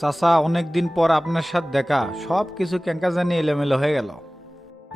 চাচা অনেক দিন পর আপনার সাথে দেখা। সব কিছু ক্যাঙ্কা জানি এলোমেলো হয়ে গেল।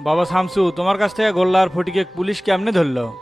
বাবা শামসু তোমার কাছ থেকে গোল্লার ফটিকে পুলিশ কেমনে ধরলো?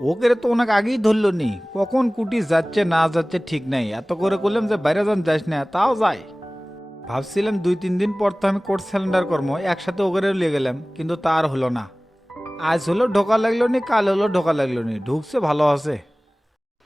ওকে তো ওনাকে আগেই ধরলো নি। কখন কুটি যাচ্ছে না যাচ্ছে ঠিক নাই। এত করে করলাম যে বাইরে যান যাস না তাও যায়। ভাবছিলাম দুই তিন দিন পর তো আমি কোর্ট সিলিন্ডার কর্ম একসাথে ওকে লিয়ে গেলাম কিন্তু তার হলো না। আজ হলো ঢোকা লাগল নি কাল হলো ঢোকা লাগল নি। ঢুকছে ভালো আছে।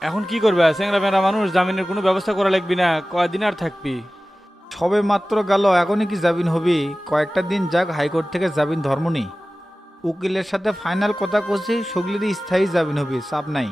এখন কি করবে? স্যাংরা মেরা মানুষ জামিনের কোনো ব্যবস্থা করা লাগবি না। কয়দিন আর থাকবি? সবে মাত্র গেল এখনই কি জামিন হবি? কয়েকটা দিন যাক হাইকোর্ট থেকে জামিন ধর্ম নেই। উকিলের সাথে ফাইনাল কথা করছি সগলিরই স্থায়ী জামিন হবি চাপ নাই।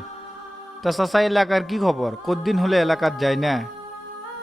তা চাচা এলাকার কি খবর? কদিন হলে এলাকার যায় না?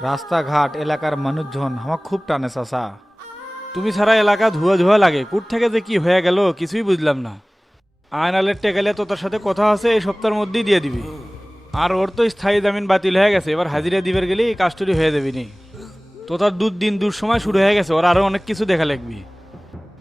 রাস্তাঘাট এলাকার মানুষজন আমার খুব টানে চাচা। তুমি ছাড়া এলাকা ধুয়া ধুয়া লাগে। কুট থেকে যে কি হয়ে গেল কিছুই বুঝলাম না। আয়নালের টেকালে তো তার সাথে কথা আছে এই সপ্তাহের মধ্যেই দিয়ে দিবি। আর ওর তো স্থায়ী জামিন বাতিল হয়ে গেছে। এবার হাজিরা দিবার গেলেই কাস্টডি হয়ে যাবি নি। তো তার দু দিন দূর সময় শুরু হয়ে গেছে। ওর আরও অনেক কিছু দেখা লাগবি।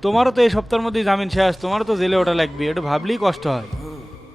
তোমারও তো এই সপ্তাহের মধ্যেই জামিন শেষ। তোমারও তো জেলে ওটা লাগবে। এটা ভাবলেই কষ্ট হয়।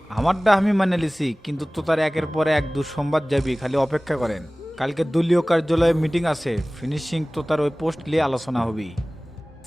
আমারটা আমি মানে লিছি, কিন্তু তো তার একের পরে এক দু সোমবার যাবি, খালি অপেক্ষা করেন। কালকে দলীয় কার্যালয়ে মিটিং আছে। ফিনিশিং তো তার ওই পোস্ট নিয়ে আলোচনা হবি।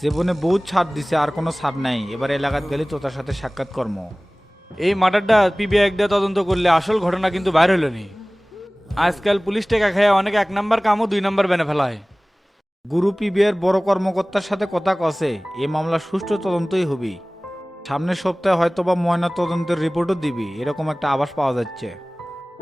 জীবনে বহুত ছাড় দিছে, আর কোনো ছাড় নাই। এবার এলাকাত গেলে তো তার সাথে সাক্ষাৎ কর্ম। এই মার্ডারটা পিবিআই একটা তদন্ত করলে আসল ঘটনা কিন্তু বাইর হলো নি। আজকাল পুলিশ টেকা খায় অনেক এক নাম্বার কামও দুই নাম্বার বেনে ফেলায়। গুরু পিবিআর বড় কর্মকর্তার সাথে কথা কছে এ মামলা সুষ্ঠু তদন্তই হবি। সামনের সপ্তাহে হয়তো বা ময়না তদন্তের রিপোর্টও দিবি এরকম একটা আভাস পাওয়া যাচ্ছে।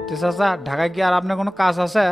তো চাচা ঢাকায় কি আর আপনার কোনো কাজ আছে?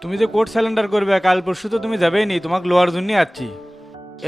তুমি যে কোর্ট স্যালেন্ডার করবে কাল পরশু তো তুমি যাবেই নি তোমাকে লোয়ার জন্যই আছি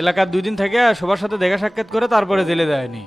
এলাকার দুই দিন থেকে সবার সাথে দেখা সাক্ষাৎ করে তারপরে জেলে দেয়নি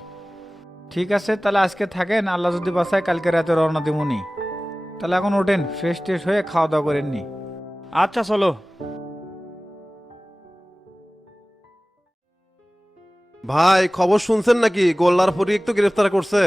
ঠিক আছে তাহলে আজকে থাকেন আল্লাহ যদি বাসায় কালকে রাতে রওনা দিমুনি তাহলে এখন ওঠেন ফ্রেশ ট্রেশ হয়ে খাওয়া দাওয়া করেননি আচ্ছা চলো। ভাই খবর শুনছেন নাকি? গোল্লার ফরিক তো গ্রেফতার করছে।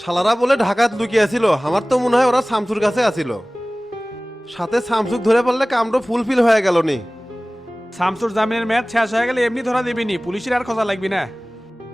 শালারা বলে ঢাকাত লুকিয়ে ছিল আমার তো মনে হয় ওরা শামসুর কাছে আছিল। সাথে শামসুক ধরে পড়লে কামটা ফুলফিল হয়ে গেল নি। শামসুর জামিনের ম্যাচ শেষ হয়ে গেলে এমনি ধরা দিবিনি পুলিশের আর খোঁজা লাগবি না।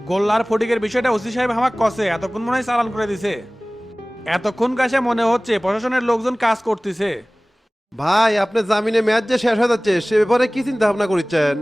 গোল্লার ফটিকের বিষয়টা ওসি সাহেব আমাকে কষে এতক্ষণ মনে হয় চালান করে দিছে। এতক্ষণ কাছে মনে হচ্ছে প্রশাসনের লোকজন কাজ করতেছে। ভাই আপনি জামিনে ম্যাচ যে শেষ হয়ে যাচ্ছে সে ব্যাপারে কি চিন্তা ভাবনা করছেন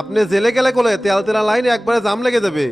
আপনি জেলে গেলে কোলে তেল তেলা লাইন একবারে জাম লেগে যাবে।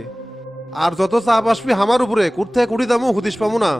আর যত চাপ আসবি আমার উপরে থেকে কুড়ি দামও হুদিস পাবো না।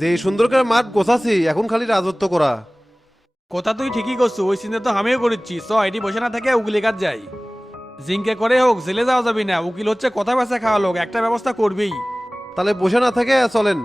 যে সুন্দর করে মাঠ গোছাছি এখন খালি রাজত্ব করা। কথা তুই ঠিকই করছ ওই চিন্তা তো আমিও করেছি চ এটি বসে না থেকে উকিলের কাজ যাই। জিঙ্কে করে হোক জেলে যাওয়া যাবি না। উকিল হচ্ছে কথা বেচা খাওয়া লোক একটা ব্যবস্থা করবেই। তাহলে বসে না থেকে চলেন।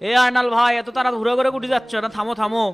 এ আয়নাল ভাই এত তারা ঘুরে ঘুরে উঠে যাচ্ছ না থামো থামো।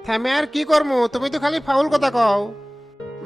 থামে আর কি করব? তুমি তো খালি ফাউল কথা কও।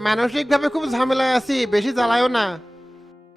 মানসিকভাবে খুব ঝামেলায় আছি বেশি জ্বালায়ও না।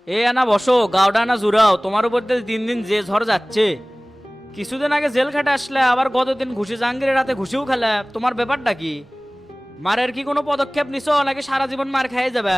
এ আনা বসো গাওডা না জুড়াও তোমার উপর দিয়ে দিন দিন যে ঝড় যাচ্ছে। কিছুদিন আগে জেল খেটে আসলে আবার গতদিন ঘুষি জাহাঙ্গীরের রাতে ঘুষিও খেলে। তোমার ব্যাপারটা কি? মারের কি কোনো পদক্ষেপ নিছ নাকি সারা জীবন মার খেয়ে যাবে?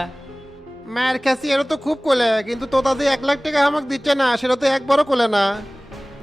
মায়ের কাছে এরও তো খুব কোলে কিন্তু তোতা যে এক লাখ টাকা আমাকে দিচ্ছে না সেটা তো একবারও কোলে না।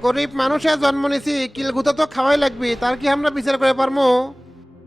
গরিব মানুষে জন্ম নিছি কিল কিলগুতো তো খাওয়াই লাগবি তার কি আমরা বিচার করে পারমু?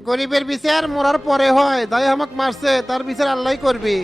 গরিবের বিচার মরার পরে হয় তাই আমাকে মারছে তার বিচার আল্লাহ করবি।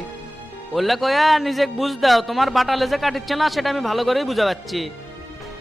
বললে কয়া নিজে বুঝ দাও তোমার বাটালে যে কাটিচ্ছে না সেটা আমি ভালো করেই বুঝা পাচ্ছি।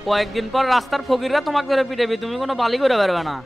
কয়েকদিন পর রাস্তার ফকিররা তোমাকে ধরে পিটাবি তুমি কোনো বালি করে পারবে না।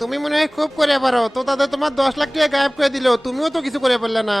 তুমি মনে হয় খুব করে পারো তো তাদের তোমার দশ লাখ টাকা গায়েব করে দিল তুমিও তো কিছু করে পারলে না।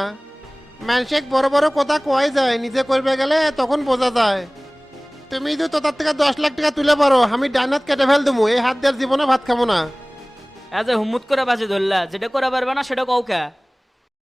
মানুষেক বড় বড় কথা কয় যায় নিজে করবে গেলে তখন বোঝা যায়। তুমি যদি তোতার থেকে দশ লাখ টাকা তুলে পারো আমি ডাইনাত কেটে ফেল দেবো এই হাত দেওয়ার জীবনে ভাত খাব না। এজ এ হুমুত করে বাজে ধরলা যেটা করে পারবে না সেটা কৌকা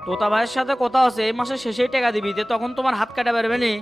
তোতা ভাইয়ের সাথে কথা আছে এই মাসের শেষেই টাকা দিবি যে তখন তোমার হাত কাটা পারবে নি?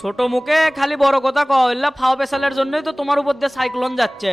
ছোট মুখে খালি বড় কথা কইলা ফাও পেশালের জন্যই তো তোমার উপর দিয়ে সাইক্লোন যাচ্ছে।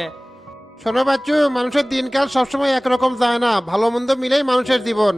শোনো বাচ্চু মানুষের দিনকাল সবসময় একরকম যায় না ভালো মন্দ মিলেই মানুষের জীবন।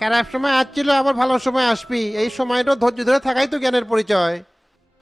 খারাপ সময় আসছিল আবার ভালো সময় আসবি এই সময়টা ধৈর্য ধরে থাকাই তো জ্ঞানের পরিচয়।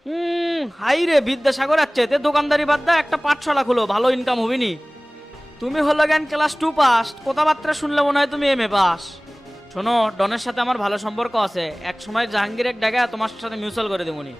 হুম হাই রে বিদ্যাসাগর আছে তে দোকানদারি বাদ দা একটা পাঠশালা খুলো ভালো ইনকাম হবে নি তুমি হলো জ্ঞান ক্লাস টু পাস কথাবার্তা শুনলে মনে হয় তুমি এম এ পাস। শোনো ডনের সাথে আমার ভালো সম্পর্ক আছে এক সময় জাহাঙ্গীর এক ডাকা তোমার সাথে মিউচুয়াল করে দেবনি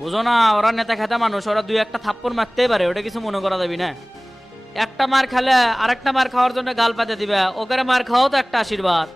বুঝো না, ওরা নেতা খেতা মানুষ, ওরা দুই একটা থাপ্পড় মারতেই পারে, ওটা কিছু মনে করা যাবি না। একটা মার খেলে আরেকটা মার খাওয়ার জন্য গাল পাতে দিবে ওকে মার খাওয়াও তো একটা আশীর্বাদ।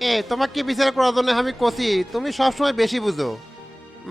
এ, তোমাকে বিচার করার জন্য আমি কষি তুমি সবসময় বেশি বুঝো।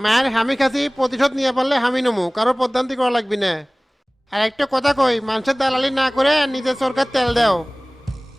মায়ের হামি খাসি প্রতিশোধ নিয়ে পারলে হামি নমু, কারও পদ্ধান্তি করা লাগবি না। আর একটা কথা কই, মানুষের দালালি না করে নিজে সরকার তেল দাও।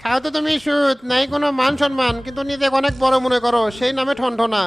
খাও তো তুমি সুদ, নাই কোনো মান সম্মান, কিন্তু নিজে অনেক বড় মনে করো, সেই নামে ঠনঠনা।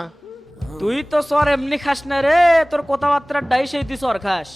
তুই তো সর এমনি খাস না রে তোর কথাবার্তার ডাই সেই তুই সর খাস।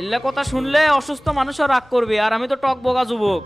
এল্লা কথা শুনলে অসুস্থ মানুষও রাগ করবে আর আমি তো টক বোকা যুবক।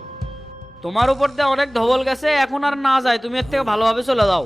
তোমার উপর দিয়ে অনেক ধবল গেছে এখন আর না যায় তুমি এর থেকে ভালোভাবে চলে যাও।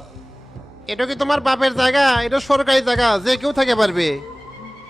এটা কি তোমার বাপের জায়গা? এটা সরকারি জায়গা যে কেউ থাকে পারবে।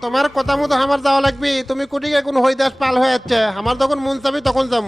তোমার কথা মতো আমার যাওয়া লাগবে তুমি কুটিকে কোন হইদাস পাল হয়ে যাচ্ছে আমার যখন মন চাবি তখন যাব।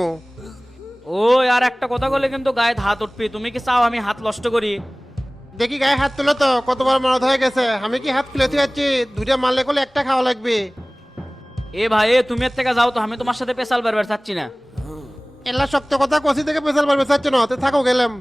ওই আর একটা কথা বলে কিন্তু গায়ে হাত উঠবি তুমি কি চাও আমি হাত নষ্ট করি? দেখি গায়ে হাত তুলো তো কতবার মারত হয়ে গেছে। আমি কি হাত খুলে যাচ্ছি? দুইটা মারলে করলে একটা খাওয়া লাগবে। এ ভাই এ তুমি এর থেকে যাও তো আমি তোমার সাথে পেশাল বারবার চাচ্ছি না। এলা শক্ত কথা কষি থেকে পেশাল পারবে চাচ্ছ না তো থাকো গেলাম।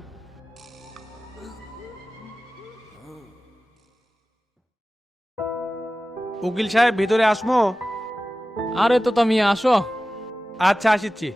উকিল সাহেব ভিতরে আসমো? আরে তো তুমি আসো। আচ্ছা আসিচ্ছি।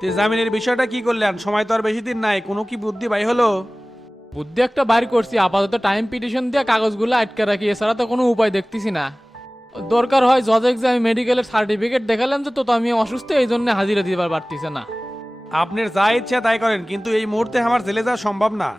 তে জামিনের বিষয়টা কি করলেন? সময় তো আর বেশি দিন নাই কোনো কি বুদ্ধি বাই হলো? বুদ্ধি একটা বাইর করছি আপাতত টাইম পিটিশন দিয়ে কাগজগুলো আটকে রাখি এছাড়া তো কোনো উপায় দেখতেছি না। দরকার হয় জজ এক্সাম মেডিকেলের সার্টিফিকেট দেখালাম যে তো তো আমি অসুস্থ এই জন্য হাজিরা দিবার পারতেছে না। আপনার যা ইচ্ছা তাই করেন কিন্তু এই মুহূর্তে আমার জেলে যাওয়া সম্ভব না।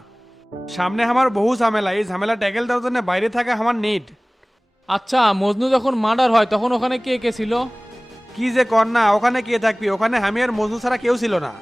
সামনে আমার বহু ঝামেলা এই ঝামেলা ট্যাকেল দেওয়ার জন্য বাইরে থাকা আমার নিড আচ্ছা মজনু যখন মার্ডার হয় তখন ওখানে কে কে ছিল? কি যে কর না ওখানে কে থাকবি? ওখানে আমি আর মজনু ছাড়া কেউ ছিল না।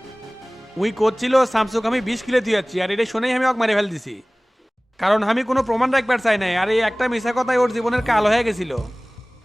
উই করছিল স্যামসুং আমি বিষ কিলো দিয়ে যাচ্ছি আর এটা শুনেই আমি ওকে মেরে ফেল দিছি কারণ আমি কোনো প্রমাণ রাখবার চাই নাই আর এই একটা মিশা কথাই ওর জীবনের কাল হয়ে গেছিল।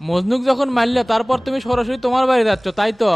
মজনুক যখন মারলে তারপর তুমি সরাসরি তোমার বাড়ি যাচ্ছ তাই তো?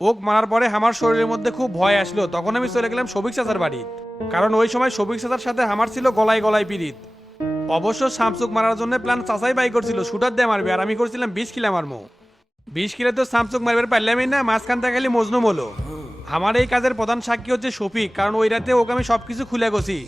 ওক মারার পরে আমার শরীরের মধ্যে খুব ভয় আসলো তখন আমি চলে গেলাম সবিক চাচার বাড়ি। কারণ ওই সময় সবিক চাচার সাথে আমার ছিল গলায় গলায় পিরিত অবশ্য শামসুক মারার জন্য প্ল্যান চাচাই বাই করছিল শুটার দিয়ে মারবে আর আমি করছিলাম বিশ কিলা মারমো। বিশ কিলে তো শামসুক মারবার পারলামই না, মাঝখান খালি মজনুম হলো আমার এই কাজের প্রধান সাক্ষী হচ্ছে শফিক, কারণ ওই রাতে ওকে আমি সব কিছু খুলে গেছি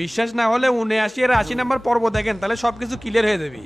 বিশ্বাস না হলে উনে আশি আর আশি নাম্বার পর্ব দেখেন, তাহলে সব কিছু ক্লিয়ার হয়ে যাবি।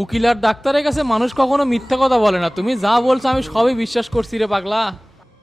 উকিল আর ডাক্তারের কাছে মানুষ কখনো মিথ্যা কথা বলে না। তুমি যা বলছো আমি সবই বিশ্বাস করছি রে পাগলা।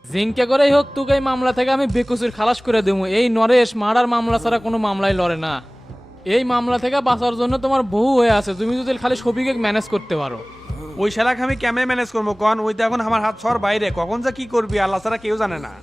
জিঙ্কে করেই হোক তোকে এই মামলা থেকে আমি বেকসুর খালাস করে দেবো। এই নরেশ মারার মামলা ছাড়া কোনো মামলায় লড়ে না। এই মামলা থেকে বাঁচার জন্য তোমার বহু হয়ে আছে। তুমি যদি খালি সবিকে ম্যানেজ করতে পারো। ওই শালাকে আমি কেমনে ম্যানেজ করব কন? ওই তো এখন আমার হাত ছর বাইরে। কখন যা কি করবি? আল্লাহ ছাড়া কেউ জানে না।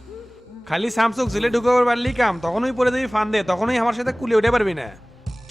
খালি স্যামসুং জেলে ঢুকে পারলি কাম তখনই পরে দেবি ফান দে তখনই আমার সাথে কুলে উঠে পারবি না।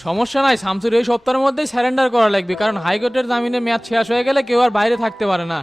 সমস্যা নাই শামসুর এই সপ্তাহের মধ্যেই স্যারেন্ডার করা লাগবে। কারণ হাইকোর্টের জামিনের মেয়াদ শেষ হয়ে গেলে কেউ আর বাইরে থাকতে পারে না।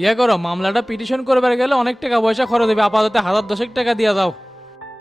ইয়ে করো মামলাটা পিটিশন করবার গেলে অনেক টাকা পয়সা খরচ হবে। আপাতত হাজার দশেক টাকা দিয়ে যাও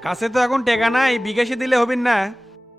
কাছে তো এখন টাকা নাই বিকাশে দিলে হবিন না।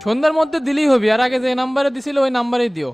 সন্ধ্যার মধ্যে দিলেই হবে। আর আগে যে নাম্বারে দিছিল ওই নাম্বারেই দিও।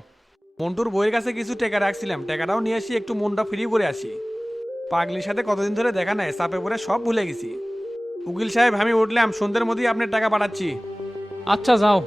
মন্টুর বইয়ের কাছে কিছু টাকা রাখছিলাম। টাকাটাও নিয়ে আসি একটু মনটা ফ্রি করে আসি। পাগলির সাথে কতদিন ধরে দেখা নাই চাপে পরে সব ভুলে গেছি। উকিল সাহেব আমি উঠলাম সন্ধ্যের মধ্যেই আপনার টাকা পাঠাচ্ছি। আচ্ছা যাও।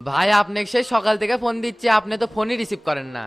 ভাই আপনি সেই সকাল থেকে ফোন দিচ্ছি আপনি তো ফোনই রিসিভ করেন না।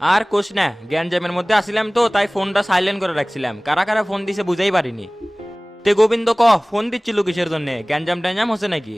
আর কোষ না গ্যাঞ্জামের মধ্যে আসিলাম তো তাই ফোনটা সাইলেন্ট করে রাখছিলাম। কারা কারা ফোন দিছে বুঝাই পারিনি। তে গোবিন্দ ক ফোন দিচ্ছিল কিসের জন্য? গ্যাঞ্জাম ট্যাঞ্জাম হচ্ছে নাকি?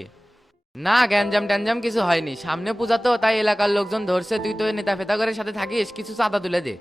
না গ্যাঞ্জাম ট্যাঞ্জাম কিছু হয়নি। সামনে পূজা তো তাই এলাকার লোকজন ধরছে তুই তো নেতা ফেতাগরের সাথে থাকিস কিছু চাঁদা তুলে দে।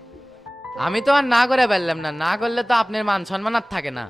আমি তো আর না করে পারলাম না না করলে তো আপনার মান সম্মান আর থাকে না।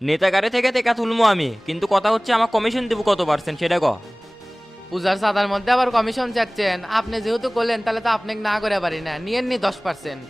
নেতাগারে থেকে টেকা তুলমো আমি কিন্তু কথা হচ্ছে আমার কমিশন দেবো কত পার্সেন্ট সেটা ক। পূজার চাঁদার মধ্যে আবার কমিশন চাচ্ছেন আপনি যেহেতু করলেন তাহলে তো আপনাকে না করে পারি না নিয়েননি দশ পার্সেন্ট।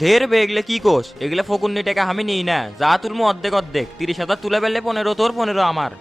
ঢের বে এগুলো কি কোষ? এগুলো ফকুন্নি টাকা আমি নিই না যা তুলমো অর্ধেক অর্ধেক তিরিশ হাজার তুলে ফেললে পনেরো তোর পনেরো আমার।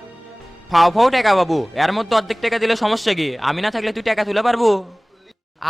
ফাও ফাও টাকা বাবু এর মধ্যে অর্ধেক টাকা দিলে সমস্যা কি? আমি না থাকলে তুই টাকা তুলে পারব?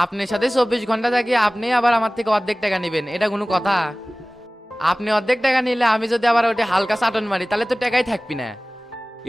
আপনার সাথে চব্বিশ ঘণ্টা থাকি আপনি আবার আমার থেকে অর্ধেক টাকা নেবেন এটা কোনো কথা। আপনি অর্ধেক টাকা নিলে আমি যদি আবার ওটা হালকা চাটন মারি তাহলে তো টাকাই থাকবি না।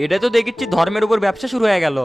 এটা তো দেখিচ্ছি ধর্মের উপর ব্যবসা শুরু হয়ে গেল।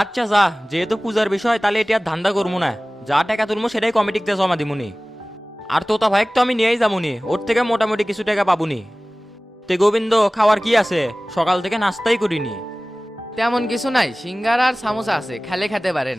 আচ্ছা যা যেহেতু পূজার বিষয় তাহলে এটা আর ধান্দা করব না। যা টাকা তুলবো সেটাই কমিটিতে জমা দিমুনি। আর তোতা ভাইক তো আমি নিয়েই যাবুনি ওর থেকে মোটামুটি কিছু টাকা পাবুনি। তে গোবিন্দ খাওয়ার কি আছে? সকাল থেকে নাস্তাই করিনি। তেমন কিছু নাই সিঙ্গার আর সামোসা আছে খেলে খেতে পারেন।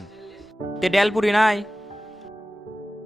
তে ডালপুরি নাই?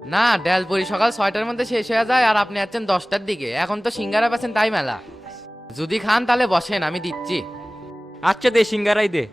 না ডালপুরি সকাল ছয়টার মধ্যে শেষ হয়ে যায় আর আপনি আছেন দশটার দিকে। এখন তো সিঙ্গারা পাচ্ছেন তাই মেলা। যদি খান তাহলে বসেন আমি দিচ্ছি। আচ্ছা দে সিঙ্গারাই দে।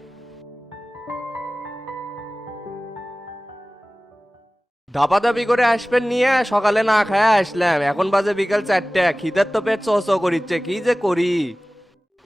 ধাপাধাপি করে আসবেন, নিয়ে সকালে না খায় আসলাম। এখন বাজে বিকাল চারটে, খিদের তো পেট চো করিচ্ছে, কি যে করি?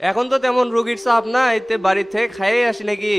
এখন তো তেমন রুগীর চাপ নাই, তে বাড়ির থেকে খাইয়ে আসি নাকি?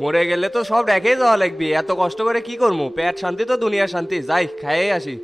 মরে গেলে তো সব রেখেই যাওয়া লাগবে, এত কষ্ট করে কি করব পেট শান্তি তো দুনিয়ার শান্তি, যাই, খাইয়ে আসি।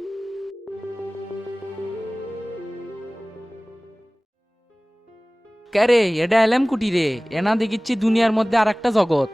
ক্যারে এটা এলাম কুটিরে এনা দেখিচ্ছি দুনিয়ার মধ্যে আর একটা জগৎ।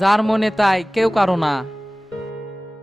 যার মনে তাই কেউ কারও না।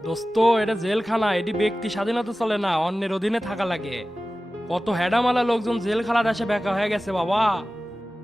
দোস্ত এটা জেলখানা এটি ব্যক্তি স্বাধীনতা চলে না অন্যের অধীনে থাকা লাগে। কত হেডামালা লোকজন জেলখানার আসে বেকা হয়ে গেছে বাবা।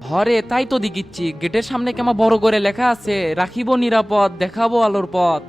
হরে তাই তো দেখিচ্ছি গেটের সামনে কেমন বড় করে লেখা আছে? রাখিব নিরাপদ দেখাবো আলোর পথ।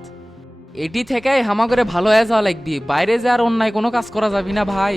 এটি থেকে হামা করে ভালো হয়ে যাওয়া লাগবি। বাইরে যে আর অন্যায় কোনো কাজ করা যাবি না ভাই।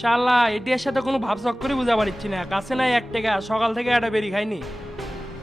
শালা এটির সাথে কোনো ভাব করে বুঝা পারছি না। কাছে নাই এক টাকা সকাল থেকে একটা বেরি খাইনি।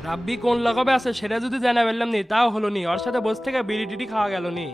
রাব্বি কোন লাগাবে আছে সেটা যদি জানা বললাম নি তাও হলো নি। ওর সাথে বসে থেকে বিড়ি টিড়ি খাওয়া গেল নি।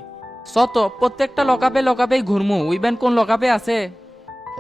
সত প্রত্যেকটা লকাপে লকাপেই ঘুরমু উইবেন কোন লকাপে আছে?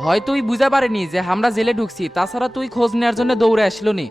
হয়তো তুই বুঝা পারেনি যে আমরা জেলে ঢুকছি তাছাড়া তুই খোঁজ নেওয়ার জন্য দৌড়ে আসলো নি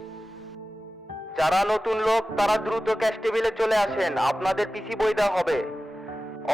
যারা নতুন লোক তারা দ্রুত ক্যাশ টেবিলে চলে আসেন আপনাদের পিসি বই দেওয়া হবে।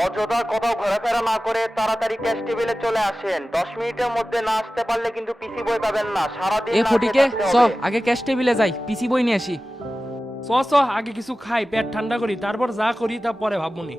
অযথা কোথাও ঘোরাফেরা না করে তাড়াতাড়ি ক্যাশ টেবিলে চলে আসেন দশ মিনিটের মধ্যে না আসতে পারলে কিন্তু পিসি বই পাবেন না সারাদিন এ না ফটিকে খেয়ে থাকতে চ হবে। আগে ক্যাশ টেবিলে যাই পিসি বই নিয়ে আসি। চ চ আগে কিছু খাই পেট ঠান্ডা করি তারপর যা করি তা পরে ভাবমনি।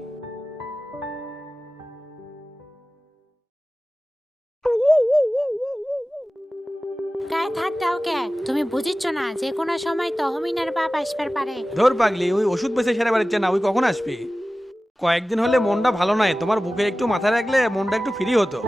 হাত দাও কে তুমি বুঝিচ্ছ না যে কোনো সময় তহমিনার বাপ আসবার পারে। ধর পাগলি ওই ওষুধ বেঁচে সেরে বেড়াচ্ছে না ওই কখন আসবি? কয়েকদিন হলে মনটা ভালো নাই তোমার বুকে একটু মাথায় রাখলে মনটা একটু ফ্রি হতো।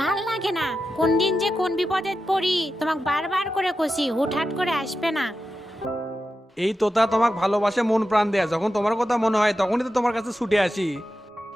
ভালো লাগে না কোন দিন যে কোন বিপদে পড়ি তোমাকে বারবার করে কষি হুটহাট করে আসবে না। এই তোতা তোমাকে ভালোবাসে মন প্রাণ দেয়া যখন তোমার কথা মনে হয় তখনই তো তোমার কাছে ছুটে আসি।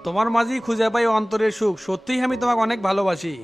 তোমার মাঝেই খুঁজে পাই অন্তরের সুখ। সত্যিই আমি তোমাকে অনেক ভালোবাসি।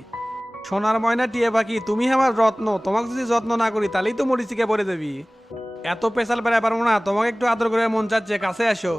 সোনার ময়না, টিয়ে পাখি, তুমি আমার রত্ন। তোমাকে যদি যত্ন না করি, তাহলেই তো মরিচিকে পরে দেবি এত পেশাল বেড়ায় পারব না, তোমাকে একটু আদর করে মন চাচ্ছে, কাছে আসো।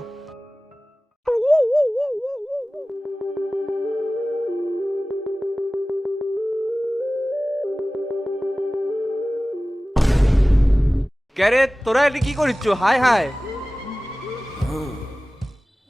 ক্যারে তোরা এটা কি করিচ্ছ? হাই হাই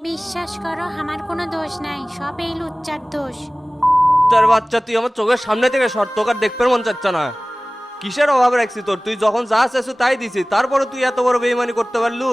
বিশ্বাস করো, আমার কোনো দোষ নাই, সব এই লুচ্চার দোষ। তার বাচ্চা, তুই আমার চোখের সামনে থেকে সর, তোকে দেখতে মন চাচ্ছে না। কিসের অভাব রাখছি তোর? তুই যখন যা চাইছো তাই দিছি তারপরে তুই এত বড় বেইমানি করতে পারলু?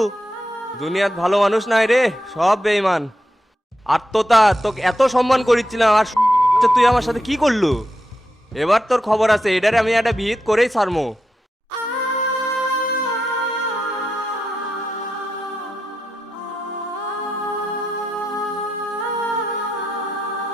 দুনিয়াত ভালো মানুষ নাই রে, সব বেইমান। আর তো তোতা, তোকে এত সম্মান করিচ্ছিলাম, আর তুই আমার সাথে কি করলু? এবার তোর খবর আছে, এটারে আমি একটা বিহিত করেই ছাড়মো।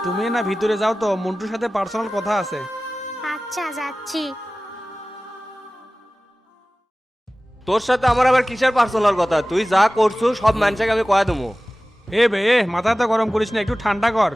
তুমি না ভিতরে যাও তো মন্টুর সাথে পার্সোনাল কথা আছে। আচ্ছা যাচ্ছি। তোর সাথে আমার আবার কিসের পার্সোনাল কথা? তুই যা করছু সব মানুষকে আমি কয়া দেবো। এ বে এ মাথা তো গরম করিস না একটু ঠান্ডা কর।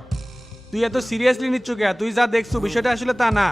তুই এত সিরিয়াসলি নিচ্ছ কে? তুই যা দেখছ বিষয়টা আসলে তা না।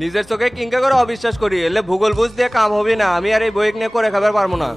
নিজের চোখে কিংকা করে অবিশ্বাস করি এলে ভূগোল বুঝ দিয়ে কাম হবে না আমি আর এই বইক নিয়ে করে খাবার পারব না।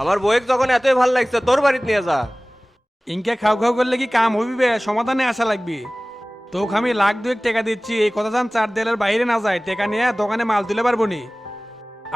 আমার বইক যখন এতই ভালো লাগছে তোর বাড়িতে নিয়ে যা। ইনকে খাও খাও করলে কি কাম হবি বে সমাধানে আসা লাগবে। তোকে আমি লাখ দুয়েক টাকা দিচ্ছি এই কথা যান চার দেয়ালের বাইরে না যায় টাকা নিয়ে দোকানে মাল তুলে পারব নি।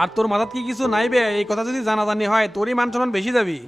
আর তোর মাথাত কি কিছু নাই বে? এই কথা যদি জানাজানি হয় তোরই মান সম্মান বেশি যাবি।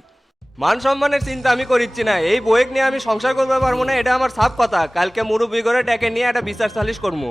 মান সম্মানের চিন্তা আমি করিচ্ছি না। এই বইক নিয়ে আমি সংসার করতে পারব না এটা আমার সাফ কথা। কালকে মুরব্বী করে ডেকে নিয়ে একটা বিচার সালিশ করব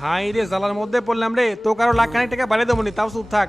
হাই রে জ্বালার মধ্যে পড়লাম রে। তো কারও লাখ খানিক টাকা বাড়িয়ে দেবো নি তাও চুপ থাক।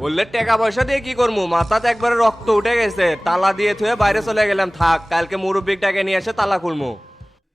বললে টাকা পয়সা দিয়ে কি করব মাথাতে একবারে রক্ত উঠে গেছে, তালা দিয়ে থুয়ে বাইরে চলে গেলাম। থাক, কালকে মুরব্বী ডেকে নিয়ে এসে তালা খুলমু।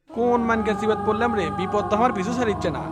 কোন মানকে সিবাত পড়লাম রে? বিপদ তো আমার পিছু ছাড়িচ্ছে না।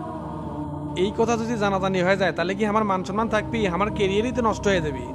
এই কথা যদি জানাজানি হয়ে যায়, তাহলে কি আমার মান সম্মান থাকবি? আমার কেরিয়ারই তো নষ্ট হয়ে যাবি।